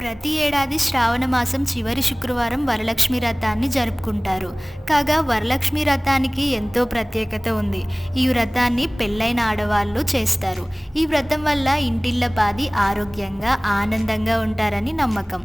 ప్రతి ఏడాది శ్రావణ మాసం చివరి శుక్రవారం వరలక్ష్మి వ్రతాన్ని జరుపుకుంటారు. కాగా వరలక్ష్మి వ్రతానికి ఎంతో ప్రత్యేకత ఉంది. ఈ వ్రతాన్ని పెళ్ళైన ఆడవాళ్ళు చేస్తారు. ఈ వ్రతం వల్ల ఇంటిల్లపాది ఆరోగ్యంగా ఆనందంగా ఉంటారని నమ్మకం.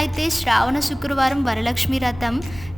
అయితే శ్రావణ శుక్రవారం వరలక్ష్మి రథం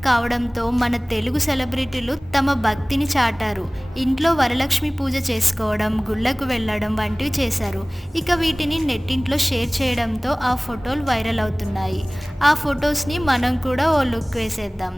కావడంతో మన తెలుగు సెలబ్రిటీలు తమ భక్తిని చాటారు. ఇంట్లో వరలక్ష్మి పూజ చేసుకోవడం గుళ్ళకు వెళ్ళడం వంటివి చేశారు. ఇక వీటిని నెట్టింట్లో షేర్ చేయడంతో ఆ ఫోటోలు వైరల్ అవుతున్నాయి. ఆ ఫొటోస్ని మనం కూడా ఓ లుక్ వేసేద్దాం.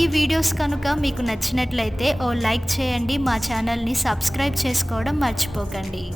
ఈ వీడియోస్ కనుక మీకు నచ్చినట్లయితే ఓ లైక్ చేయండి మా ఛానల్ని సబ్స్క్రైబ్ చేసుకోవడం మర్చిపోకండి.